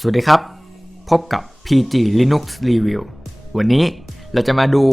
สวัสดีครับ พบกับ PG Linux Review วันนี้เราจะมาดู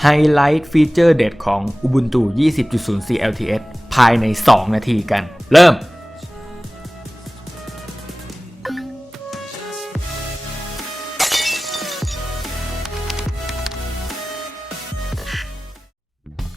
ไฮไลท์ฟีเจอร์เด็ดของ Ubuntu 20.04 LTS ภายใน 2 นาทีกัน เริ่ม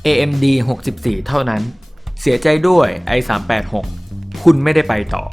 AMD 64 เท่านั้น เสียใจด้วย i386 คุณไม่ได้ไปต่อ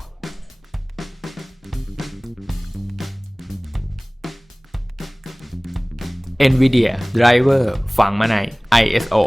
NVIDIA Driver ฝังมาใน ISO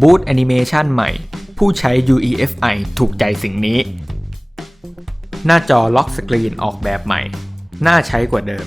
Boot Animation ใหม่ ผู้ใช้ UEFI ถูกใจสิ่งนี้ หน้าจอล็อกสกรีนออกแบบใหม่ น่าใช้กว่าเดิม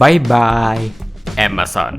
บายบาย Amazon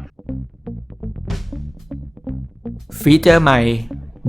ฟีเจอร์ใหม่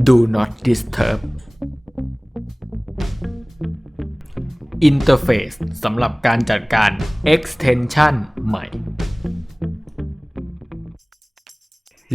Do not disturb อินเทอร์เฟซสำหรับการจัดการ extension ใหม่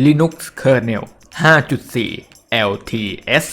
Linux kernel 5.4 LTS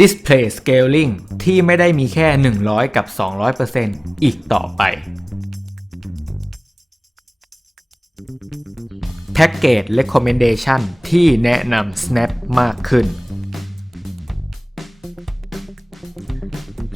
Display Scaling ที่ไม่ได้มีแค่ 100 กับ 200%อีกต่อไป Package Recommendation ที่แนะนำ Snap มากขึ้น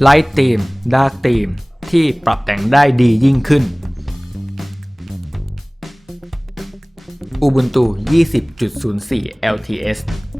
Light Theme Dark Theme ที่ปรับแต่งได้ดียิ่งขึ้น Ubuntu 20.04 LTS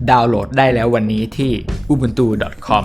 ดาวน์โหลดได้แล้ววันนี้ที่ ubuntu.com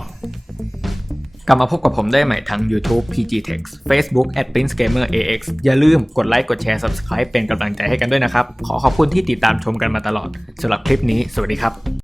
กลับมาพบกับผมได้ใหม่ทาง YouTube PGText Facebook at PrinceGamerAX อย่าลืมกดไลค์กดแชร์ Subscribe เป็นกำลังใจให้กันด้วยนะครับ ขอขอบคุณที่ติดตามชมกันมาตลอดสำหรับคลิปนี้ สวัสดีครับ